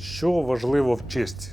Що важливо в чистці?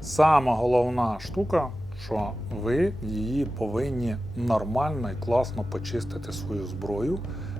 Сама головна штука, що ви її повинні нормально і класно почистити свою зброю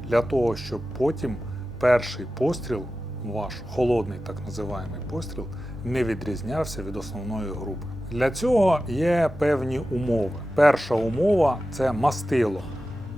для того, щоб потім перший постріл, ваш холодний так називаємий постріл, не відрізнявся від основної групи. Для цього є певні умови. Перша умова це мастило.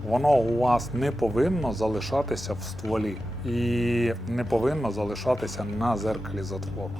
Воно у вас не повинно залишатися в стволі і не повинно залишатися на зеркалі затвору.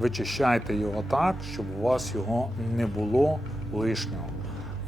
Вичищайте його так, щоб у вас його не було лишнього.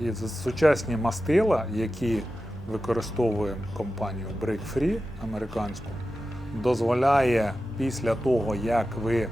І сучасні мастила, які використовує компанію Break Free американську, дозволяє після того, як ви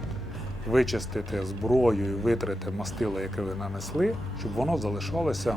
вичистите зброю і витрите мастило, яке ви нанесли, щоб воно залишалося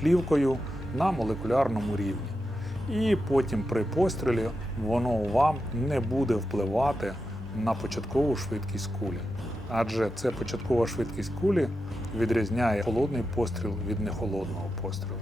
плівкою на молекулярному рівні. І потім при пострілі воно вам не буде впливати на початкову швидкість кулі. Адже це початкова швидкість кулі відрізняє холодний постріл від нехолодного пострілу.